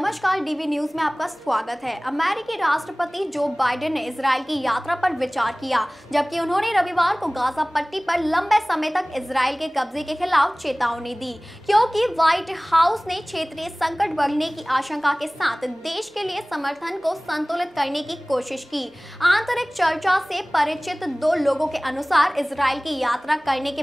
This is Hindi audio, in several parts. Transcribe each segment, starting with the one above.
नमस्कार डीवी न्यूज़ में आपका स्वागत है। अमेरिकी राष्ट्रपति जो बाइडेन ने इसराइल की यात्रा पर विचार किया, जबकि उन्होंने रविवार को गाजा पट्टी पर लंबे समय तक इसराइल के कब्जे के खिलाफ चेतावनी दी, क्योंकि व्हाइट हाउस ने क्षेत्रीय संकट बढ़ने की आशंका के साथ देश के लिए समर्थन को संतुलित करने की कोशिश की। आंतरिक चर्चा से परिचित दो लोगों के अनुसार इसराइल की यात्रा करने के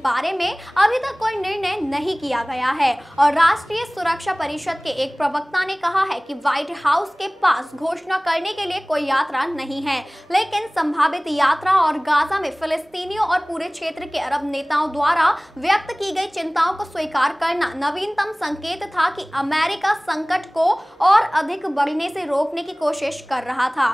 बारे में अभी तक कोई निर्णय नहीं किया गया है, और राष्ट्रीय सुरक्षा परिषद के एक प्रवक्ता ने कहा है कि व्हाइट हाउस के पास घोषणा करने के लिए कोई यात्रा नहीं है। लेकिन संभावित यात्रा और गाजा में फिलिस्तीनियों और पूरे क्षेत्र के अरब नेताओं द्वारा व्यक्त की गई चिंताओं को स्वीकार करना नवीनतम संकेत था कि अमेरिका संकट को और अधिक बढ़ने से रोकने की कोशिश कर रहा था।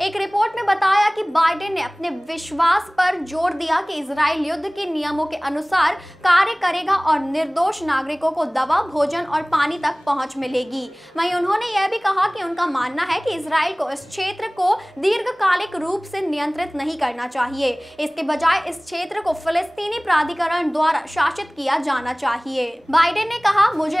एक रिपोर्ट में बताया कि बाइडेन ने अपने विश्वास पर ज़ोर दिया कि इसराइल युद्ध के नियमों के अनुसार कार्य करेगा और निर्दोष नागरिकों को दवा, भोजन और पानी तक पहुँच मिलेगी। वहीं उन्होंने यह भी कहा कि उनका मानना है कि इसराइल को इस क्षेत्र को दीर्घकालिक रूप से नियंत्रित नहीं करना चाहिए। इसके बजाय इस क्षेत्र को फिलिस्तीनी प्राधिकरण द्वारा शासित किया जाना चाहिए। बाइडेन ने कहा, मुझे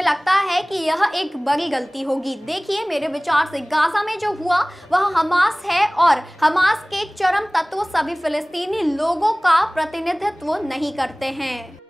लगता है कि यह एक बड़ी गलती होगी। देखिए, मेरे विचार से गाजा में जो हुआ, वह हमास है और हमास के चरम तत्व सभी फिलिस्तीनी लोगों का प्रतिनिधित्व नहीं करते हैं।